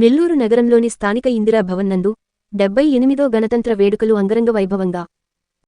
నెల్లూరు నగరంలోని స్థానిక ఇందిరా భవన్ నందు డెబ్బై ఎనిమిదో గణతంత్ర వేడుకలు అంగరంగ వైభవంగా.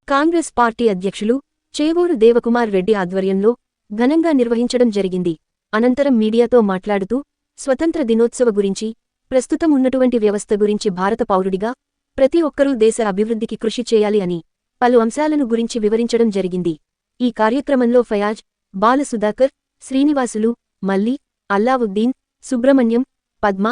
కాంగ్రెస్ పార్టీ అధ్యక్షులు చేవూరు దేవకుమార్ రెడ్డి ఆధ్వర్యంలో ఘనంగా నిర్వహించడం జరిగింది. అనంతరం మీడియాతో మాట్లాడుతూ స్వతంత్ర దినోత్సవ గురించి ప్రస్తుతం ఉన్నటువంటి వ్యవస్థ గురించి భారత పౌరుడిగా ప్రతి ఒక్కరూ దేశ అభివృద్ధికి కృషి చేయాలి అని పలు అంశాలను గురించి వివరించడం జరిగింది. ఈ కార్యక్రమంలో ఫయాజ్ బాలసుధాకర్ శ్రీనివాసులు మల్లి అల్లావుద్దీన్ సుబ్రహ్మణ్యం పద్మ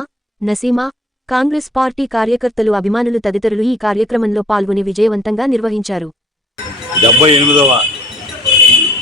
నసీమా కాంగ్రెస్ పార్టీ కార్యకర్తలు అభిమానులు తదితరులు ఈ కార్యక్రమంలో పాల్గొని విజయవంతంగా నిర్వహించారు. డెబ్బై ఎనిమిదవ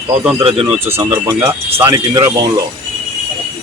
స్వాతంత్ర దినోత్సవ సందర్భంగా స్థానిక ఇందిరాభవన్లో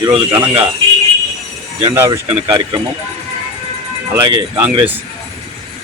ఈరోజు ఘనంగా జెండావిష్కరణ కార్యక్రమం అలాగే కాంగ్రెస్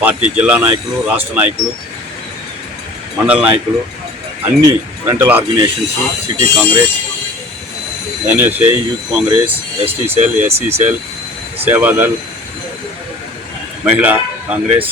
పార్టీ జిల్లా నాయకులు రాష్ట్ర నాయకులు మండల నాయకులు అన్ని frontal organizations city Congress NSA youth Congress ST cell SC cell Sevadal Mahila Congress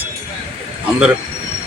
అందరు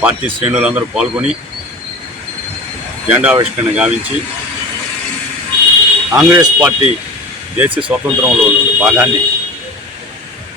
పార్టీ శ్రేణులందరూ పాల్గొని జెండావిష్కరణ గావించి కాంగ్రెస్ పార్టీ దేశ స్వాతంత్రంలో భాగాన్ని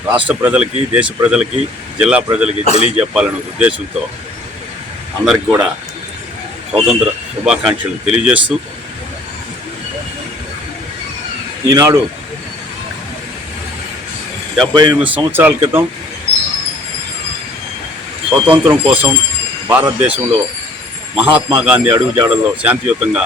రాష్ట్ర ప్రజలకి దేశ ప్రజలకి జిల్లా ప్రజలకి తెలియజెప్పాలనే ఉద్దేశంతో అందరికి కూడా స్వాతంత్ర శుభాకాంక్షలు తెలియజేస్తూ ఈనాడు డెబ్బై ఎనిమిది సంవత్సరాల క్రితం స్వతంత్రం కోసం భారతదేశంలో మహాత్మా గాంధీ అడుగుజాడల్లో శాంతియుతంగా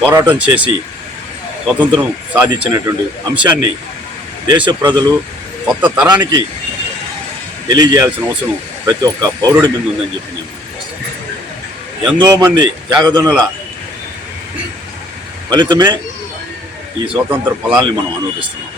పోరాటం చేసి స్వతంత్రం సాధించినటువంటి అంశాన్ని దేశ ప్రజలు కొత్త తరానికి తెలియజేయాల్సిన అవసరం ప్రతి ఒక్క పౌరుడి మీద ఉందని చెప్పి నేను ఎంతో మంది త్యాగదనుల ఫలితమే ఈ స్వతంత్ర ఫలాల్ని మనం అనుభవిస్తున్నాం.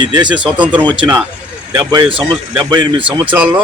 ఈ దేశ స్వతంత్రం వచ్చిన డెబ్బై సంవ డెబ్బై ఎనిమిది సంవత్సరాల్లో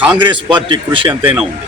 కాంగ్రెస్ పార్టీ కృషి ఎంతైనా ఉంది.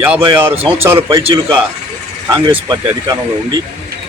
యాభై ఆరు సంవత్సరాల పైచిలుక కాంగ్రెస్ పార్టీ అధికారంలో ఉండి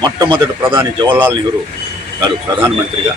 మొట్టమొదటి ప్రధాని జవహర్లాల్ నెహ్రూ గారు ప్రధానమంత్రిగా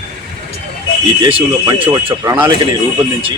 ఈ దేశంలో పంచవక్ష ప్రణాళికని రూపొందించి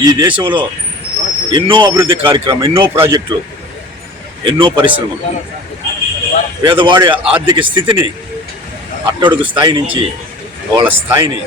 ఈ దేశంలో ఎన్నో అభివృద్ధి కార్యక్రమం ఎన్నో ప్రాజెక్టులు ఎన్నో పరిశ్రమలు పేదవాడి ఆర్థిక స్థితిని అట్టడుగు స్థాయి నుంచి వాళ్ళ స్థాయిని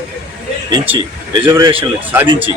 పెంచి రిజర్వేషన్లు సాధించి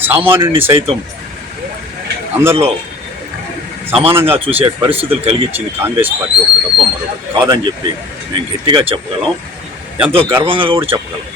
సామాన్యుడిని సైతం అందరిలో సమానంగా చూసే పరిస్థితులు కలిగించింది కాంగ్రెస్ పార్టీ ఒక తప్ప మరొకటి కాదని చెప్పి మేము గట్టిగా చెప్పగలం. ఎంతో గర్వంగా కూడా చెప్పగలం.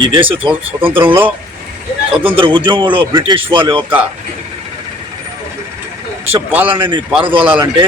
ఈ దేశ స్వ- స్వతంత్రంలో స్వతంత్ర ఉద్యమంలో బ్రిటిష్ వాళ్ళ యొక్క పక్ష పాలనని పారదోలాలంటే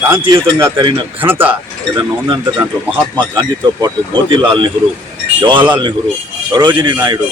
శాంతియుతంగా తగిన ఘనత ఏదన్నా ఉందంటే దాంట్లో మహాత్మా గాంధీతో పాటు మోతీలాల్ నెహ్రూ జవహర్లాల్ నెహ్రూ సరోజినీ నాయుడు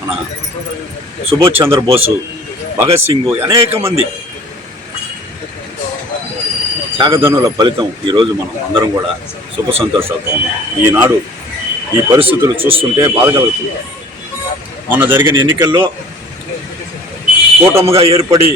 మన సుభాష్ చంద్రబోసు భగత్ సింగ్ అనేక మంది. త్యాగధనుల ఫలితం ఈరోజు మనం అందరం కూడా సుఖ సంతోషాలతో ఉన్నాం. ఈనాడు ఈ పరిస్థితులు చూస్తుంటే బాధ కలుగుతుంది మొన్న జరిగిన ఎన్నికల్లో కూటమిగా ఏర్పడి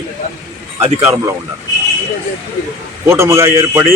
అధికారంలో ఉన్నారు. కూటమిగా ఏర్పడి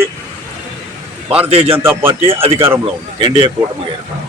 భారతీయ జనతా పార్టీ అధికారంలో ఉంది ఎన్డీఏ కూటమిగా ఏర్పడి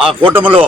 ఆ కూటమిలో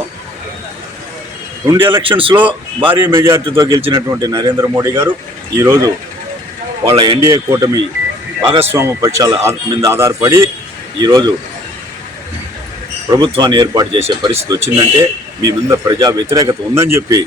రెండు ఎలక్షన్స్లో భారీ మెజార్టీతో గెలిచినటువంటి నరేంద్ర మోడీ గారు ఈరోజు వాళ్ళ ఎన్డీఏ కూటమి భాగస్వామ్య పక్షాల మీద ఆధారపడి ఈరోజు ప్రభుత్వాన్ని ఏర్పాటు చేసే పరిస్థితి వచ్చిందంటే మీ మీద ప్రజా వ్యతిరేకత ఉందని చెప్పి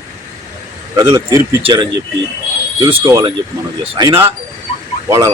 ప్రజలు తీర్పు ఇచ్చారని చెప్పి తెలుసుకోవాలని చెప్పి మనం చేస్తాం. అయినా వాళ్ళ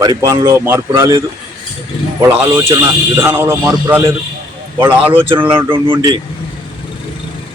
పరిపాలనలో మార్పు రాలేదు. వాళ్ళ ఆలోచన విధానంలో మార్పు రాలేదు. వాళ్ళ ఆలోచనలో నుండి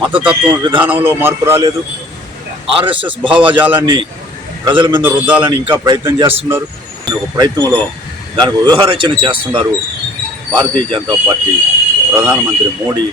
మతతత్వం విధానంలో మార్పు రాలేదు. ఆర్ఎస్ఎస్ భావజాలాన్ని ప్రజల మీద రుద్దాలని ఇంకా ప్రయత్నం చేస్తున్నారు. ఒక ప్రయత్నంలో దానికి వ్యూహరచన చేస్తున్నారు భారతీయ జనతా పార్టీ ప్రధానమంత్రి మోడీ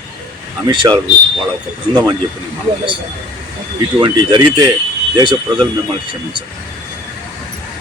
అమిత్ షా వాళ్ళ ఒక బృందం అని చెప్పి నేను మనం ఇటువంటి జరిగితే దేశ ప్రజలు మిమ్మల్ని క్షమించారు.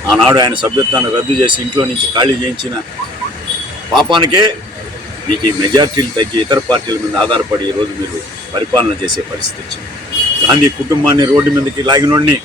ఆనాడు ఆయన సభ్యత్వాన్ని రద్దు చేసి ఇంట్లో నుంచి ఖాళీ చేయించిన పాపానికే మీకు ఈ మెజార్టీలు తగ్గి ఇతర పార్టీల మీద ఆధారపడి ఈరోజు మీరు పరిపాలన చేసే పరిస్థితి వచ్చింది. గాంధీ కుటుంబాన్ని రోడ్డు మీదకి లాగినోడిని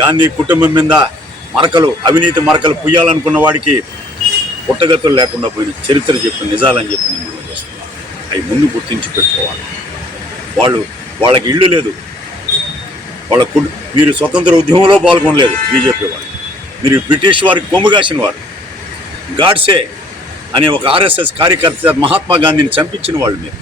గాంధీ కుటుంబం మీద మరకలు అవినీతి మరకలు పుయ్యాలనుకున్న వాడికి పుట్టగతులు లేకుండా పోయిన చరిత్ర చెప్పిన నిజాలని చెప్పి నేను మనం చేస్తున్నాను. అవి ముందు గుర్తించి పెట్టుకోవాలి. వాళ్ళు వాళ్ళకి ఇల్లు లేదు. వాళ్ళ కుటుంబ మీరు స్వతంత్ర ఉద్యమంలో పాల్గొనలేదు బీజేపీ వాళ్ళు. మీరు బ్రిటిష్ వారికి కొమ్ము కాసిన వారు. గాడ్సే అనే ఒక ఆర్ఎస్ఎస్ కార్యకర్త మహాత్మా గాంధీని చంపించిన వాళ్ళు మీరు.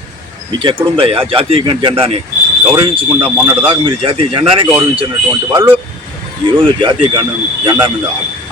మీకు ఎక్కడుందయ్యా? జాతీయ జెండాని గౌరవించకుండా మొన్నటిదాకా మీరు జాతీయ జెండాని గౌరవించినటువంటి వాళ్ళు ఈరోజు జాతీయ గండ జెండా మీద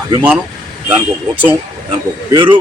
అభిమానం దానికి ఒక ఉత్సవం దానికి ఒక పేరు.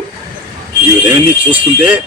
ఇవన్నీ చూస్తుంటే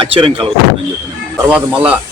ఆశ్చర్యం కలుగుతుందని చెప్పి తర్వాత మళ్ళా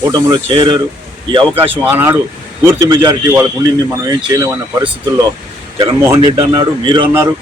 కూటమిలో చేరారు. ఈ అవకాశం ఆనాడు పూర్తి మెజారిటీ వాళ్ళకు ఉండింది. మనం ఏం చేయలేమన్న పరిస్థితుల్లో జగన్మోహన్ రెడ్డి అన్నాడు మీరు అన్నారు.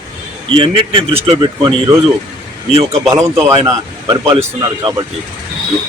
ఈ అన్నిటిని దృష్టిలో పెట్టుకొని ఈరోజు మీ యొక్క బలంతో ఆయన పరిపాలిస్తున్నాడు కాబట్టి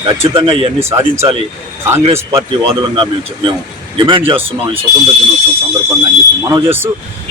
ఖచ్చితంగా ఇవన్నీ సాధించాలి. కాంగ్రెస్ పార్టీ వాదులంగా మేము మేము డిమాండ్ చేస్తున్నాం ఈ స్వతంత్ర దినోత్సవం సందర్భంగా అని చెప్పి మనం చేస్తూ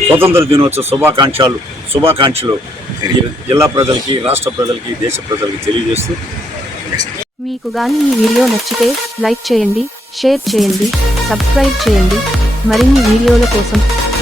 స్వతంత్ర దినోత్సవ శుభాకాంక్షలు శుభాకాంక్షలు జిల్లా ప్రజలకి రాష్ట్ర ప్రజలకి దేశ ప్రజలకి తెలియజేస్తూ మీకు కానీ ఈ వీడియో నచ్చితే లైక్ చేయండి షేర్ చేయండి సబ్స్క్రైబ్ చేయండి. మరిన్ని వీడియోల కోసం